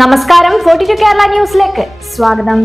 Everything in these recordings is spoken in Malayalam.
നമസ്കാരം. ഫോർട്ടി ടു കേരള ന്യൂസിലേക്ക് സ്വാഗതം.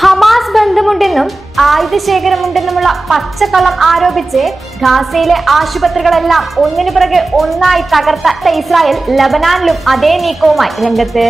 ഹമാസ് ബന്ധമുണ്ടെന്നും ആയുധശേഖരമുണ്ടെന്നുമുള്ള പച്ചക്കള്ളം ആരോപിച്ച് ഗാസയിലെ ആശുപത്രികളെല്ലാം ഒന്നിനു പിറകെ ഒന്നായി തകർത്ത ഇസ്രായേൽ ലബനാനിലും അതേ നീക്കവുമായി രംഗത്ത്.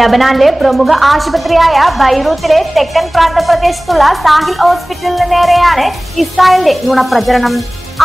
ലബനാനിലെ പ്രമുഖ ആശുപത്രിയായ ബൈറൂത്തിലെ തെക്കൻ പ്രാന്തപ്രദേശത്തുള്ള സാഹിൽ ഹോസ്പിറ്റലിന് നേരെയാണ് ഇസ്രായേലിന്റെ നുണപ്രചരണം.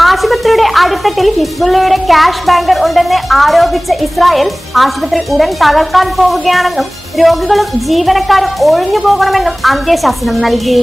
ആശുപത്രിയുടെ അടിത്തട്ടിൽ ഹിസ്ബുള്ളയുടെ ക്യാഷ് ബാങ്കർ ഉണ്ടെന്ന് ആരോപിച്ച ഇസ്രായേൽ ആശുപത്രി ഉടൻ തകർക്കാൻ പോവുകയാണെന്നും രോഗികളും ജീവനക്കാരും ഒഴിഞ്ഞു പോകണമെന്നും അന്ത്യശാസനം നൽകി.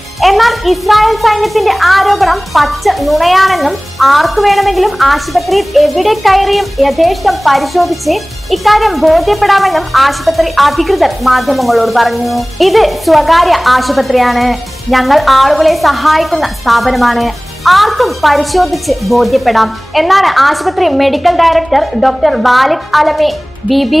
എന്നാൽ ഇസ്രായേൽ സൈന്യത്തിന്റെ ആരോപണം പച്ച നുണയാണെന്നും ആർക്കു വേണമെങ്കിലും ആശുപത്രിയിൽ എവിടെ കയറിയും യഥേഷ്ടം പരിശോധിച്ച് ഇക്കാര്യം ബോധ്യപ്പെടാമെന്നും ആശുപത്രി അധികൃതർ മാധ്യമങ്ങളോട് പറഞ്ഞു. ഇത് സ്വകാര്യ ആശുപത്രിയാണ്. ഞങ്ങൾ ആളുകളെ സഹായിക്കുന്ന സ്ഥാപനമാണ്. ആർക്കും പരിശോധിച്ച് ബോധ്യപ്പെടാം. എന്നാണ് ആശുപത്രി medical director doctor Walid Alame B B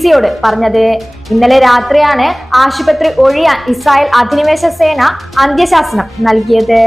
സിയോട് പറഞ്ഞത്. ഇന്നലെ രാത്രിയാണ് ആശുപത്രി ഒഴിയാൻ ഇസ്രായേൽ അധിനിവേശ സേന അന്ത്യശാസനം നൽകിയത്.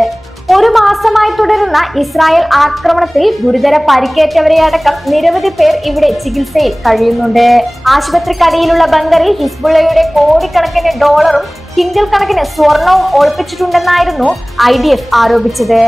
ഒരു മാസമായി തുടരുന്ന ഇസ്രായേൽ ആക്രമണത്തിൽ ഗുരുതര പരിക്കേറ്റവരെ അടക്കം നിരവധി പേർ ഇവിടെ ചികിത്സയിൽ കഴിയുന്നുണ്ട്. ആശുപത്രിക്കടിയിലുള്ള ബങ്കറിൽ ഹിസ്ബുള്ളയുടെ കോടിക്കണക്കിന് ഡോളറും കിൻഡിൽ കണക്കിന് സ്വർണവും ഒളിപ്പിച്ചിട്ടുണ്ടെന്നായിരുന്നു ഐ ആരോപിച്ചത്.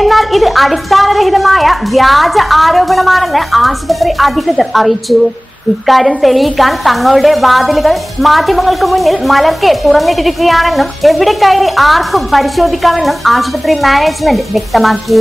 എന്നാൽ ഇത് അടിസ്ഥാനരഹിതമായ വ്യാജ ആരോപണമാണെന്ന് ആശുപത്രി അധികൃതർ അറിയിച്ചു. ഇക്കാര്യം തെളിയിക്കാൻ തങ്ങളുടെ വാതിലുകൾ മാധ്യമങ്ങൾക്ക് മുന്നിൽ മലർക്കെ തുറന്നിട്ടിരിക്കുകയാണെന്നും എവിടെ കയറി ആർക്കും പരിശോധിക്കാമെന്നും ആശുപത്രി മാനേജ്മെന്റ് വ്യക്തമാക്കി.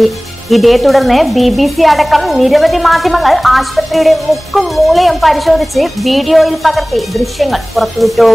ഇതേ തുടർന്ന് ബി ബി സി അടക്കം നിരവധി മാധ്യമങ്ങൾ ആശുപത്രിയുടെ മുക്കും മൂലയും പരിശോധിച്ച് വീഡിയോയിൽ പകർത്തി ദൃശ്യങ്ങൾ പുറത്തുവിട്ടു.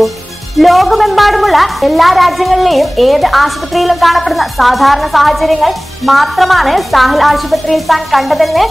ലോകമെമ്പാടുമുള്ള എല്ലാ രാജ്യങ്ങളിലെയും ഏത് ആശുപത്രിയിലും കാണപ്പെടുന്ന സാധാരണ സാഹചര്യങ്ങൾ മാത്രമാണ് സാഹിൽ ആശുപത്രിയിൽ താൻ കണ്ടതെന്ന്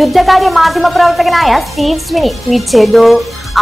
യുദ്ധകാര്യ മാധ്യമ പ്രവർത്തകനായ സ്റ്റീവ് സ്വിനി ട്വീറ്റ് ചെയ്തു.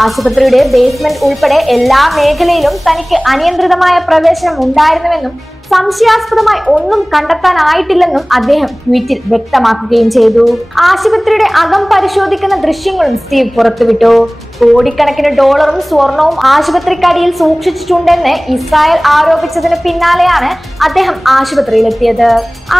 ആശുപത്രിയുടെ ബേസ്മെന്റ് ഉൾപ്പെടെ എല്ലാ മേഖലയിലും തനിക്ക് അനിയന്ത്രിതമായ പ്രവേശനം ഉണ്ടായിരുന്നുവെന്നും സംശയാസ്പദമായി ഒന്നും കണ്ടെത്താനായിട്ടില്ലെന്നും അദ്ദേഹം ട്വീറ്റിൽ വ്യക്തമാക്കുകയും ചെയ്തു. ആശുപത്രിയുടെ അകം പരിശോധിക്കുന്ന ദൃശ്യങ്ങളും സ്റ്റീവ് പുറത്തുവിട്ടു. കോടിക്കണക്കിന് ഡോളറും സ്വർണവും ആശുപത്രിക്കടിയിൽ സൂക്ഷിച്ചിട്ടുണ്ടെന്ന് ഇസ്രായേൽ ആരോപിച്ചതിന് പിന്നാലെയാണ് അദ്ദേഹം ആശുപത്രിയിലെത്തിയത്.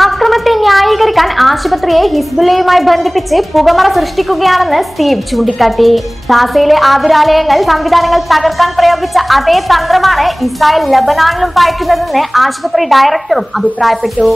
ആക്രമത്തെ ന്യായീകരിക്കാൻ ആശുപത്രിയെ ഹിസ്ബുല്ലയുമായി ബന്ധിപ്പിച്ച് പുകമറ സൃഷ്ടിക്കുകയാണെന്ന് സ്റ്റീവ് ചൂണ്ടിക്കാട്ടി. ഗാസയിലെ ആതുരാലയങ്ങൾ സംവിധാനങ്ങൾ തകർക്കാൻ പ്രയോഗിച്ച അതേ തന്ത്രമാണ് ഇസ്രായേൽ ലബനാനിലും പായിക്കുന്നതെന്ന് ആശുപത്രി ഡയറക്ടറും അഭിപ്രായപ്പെട്ടു.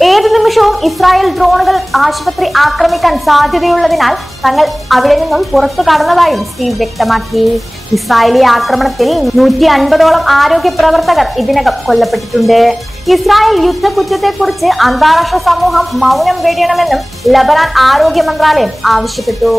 ഏത് നിമിഷവും ഇസ്രായേൽ ഡ്രോണുകൾ ആശുപത്രി ആക്രമിക്കാൻ സാധ്യതയുള്ളതിനാൽ തങ്ങൾ അവിടെ നിന്നും പുറത്തു കടന്നതായും സ്റ്റീവ് വ്യക്തമാക്കി. ഇസ്രായേലി ആക്രമണത്തിൽ നൂറ്റി അൻപതോളം ആരോഗ്യ പ്രവർത്തകർ ഇതിനകം കൊല്ലപ്പെട്ടിട്ടുണ്ട്. ഇസ്രായേൽ യുദ്ധക്കുറ്റത്തെക്കുറിച്ച് അന്താരാഷ്ട്ര സമൂഹം മൗനം വെടിയണമെന്നും ലബനാൻ ആരോഗ്യ മന്ത്രാലയം ആവശ്യപ്പെട്ടു.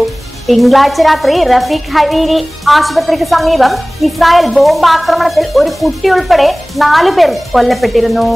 തിങ്കളാഴ്ച രാത്രി റഫീഖ് ഹരീരി ആശുപത്രിക്ക് സമീപം ഇസ്രായേൽ ബോംബ് ആക്രമണത്തിൽ ഒരു കുട്ടി ഉൾപ്പെടെ നാലു പേർ കൊല്ലപ്പെട്ടിരുന്നു.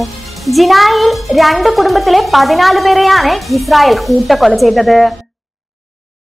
ജിനായിൽ രണ്ട് കുടുംബത്തിലെ പതിനാല് പേരെയാണ് ഇസ്രായേൽ കൂട്ടക്കൊല ചെയ്തത്.